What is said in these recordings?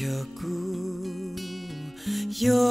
yo cu yo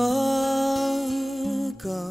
ca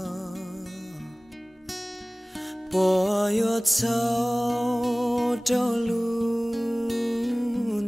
bỏ yo sao trao luôn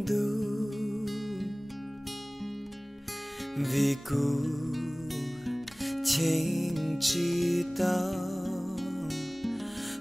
du vì cu chính chỉ tao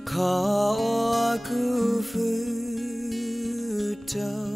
khó cu phư trao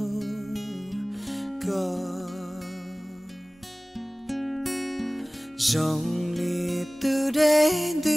dòng li từ đến từ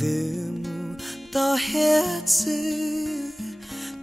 từ mù ta hết sự,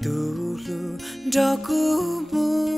tu lu cho cu mù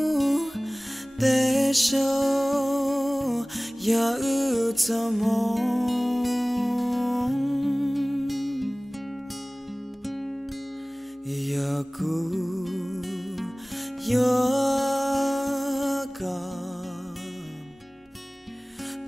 tế sâu ya ư cho mong.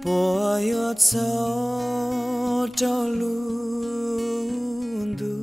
Bỏ yo cho cho luôn du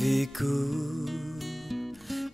vì cu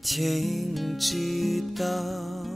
thiên chỉ tao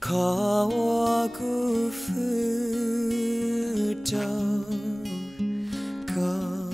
khó cu phư trao con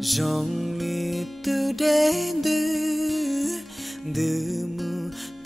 dòng mi từ đến từ từ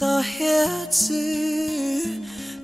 tahez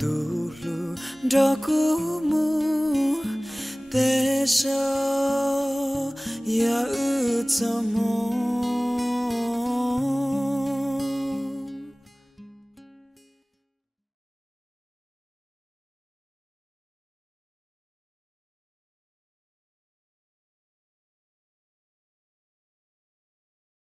tuhlu dokumu teso ya tamon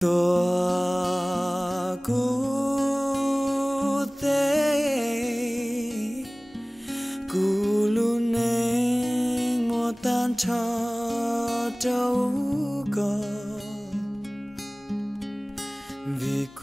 do 查找不为，因为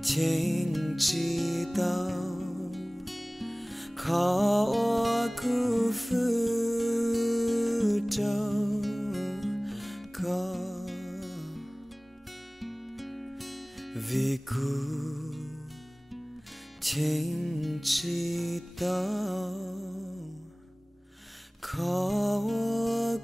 天知道，我辜负了你，因为天知道。Call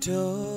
a.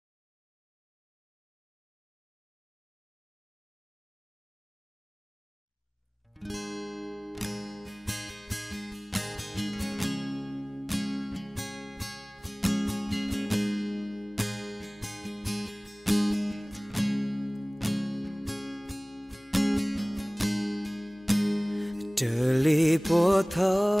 这里泊头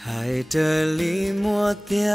还这里莫电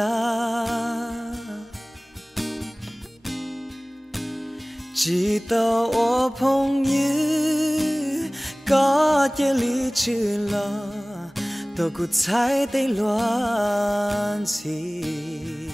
知道我朋友昨这里去了多苦才对乱起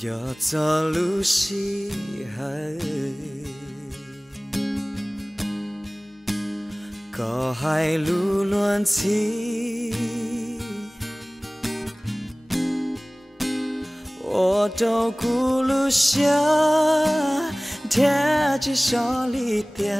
夜深愈是海，高海愈乱起。我都孤路下，天际上里边，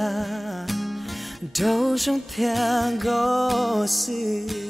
都想天高兴。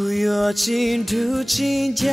구여진 두 진자이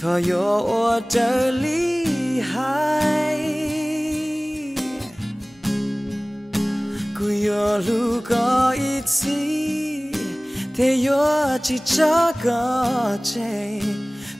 더여워 떨리하이 구여루가 있지 대여 지쳐가제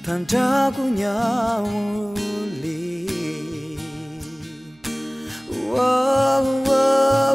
반다구냐 우리 wow, wow.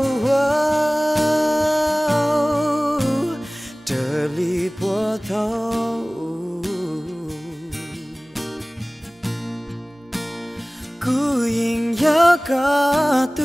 ku ingya con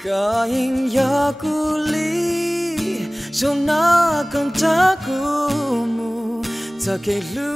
ka ingya mu, ta kể takelu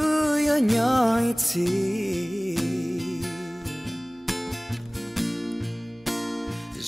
ya nyaiti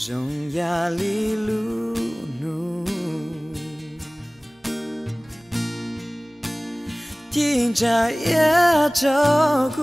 jong ya lilu 听着也照顾。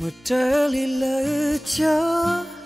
我这里了脚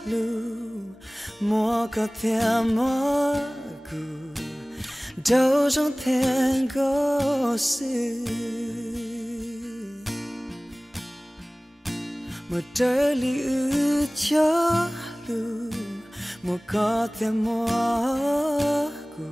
路，莫个天莫顾，都上天高事。một trời lý ư chớ lù, một có thể mua cù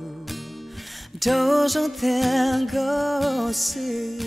đâu trong thèn gấu xì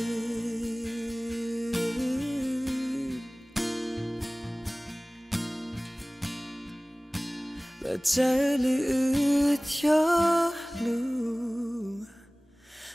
là trời lý ư chớ lù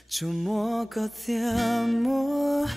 chú mua có thể mua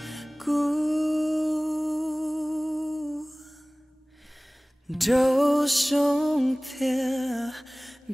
cù 都上天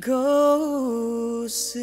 高事。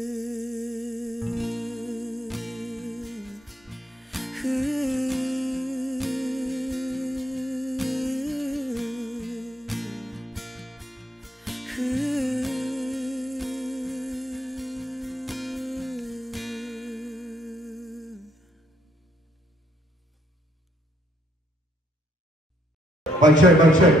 Mic check, mic check.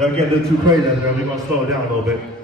Don't get a little too crazy, man. We're gonna slow it down a little bit.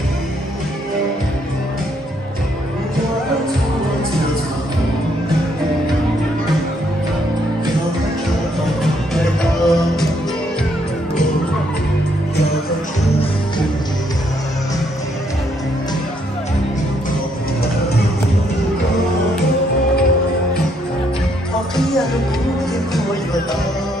باقي ركودك والبلاء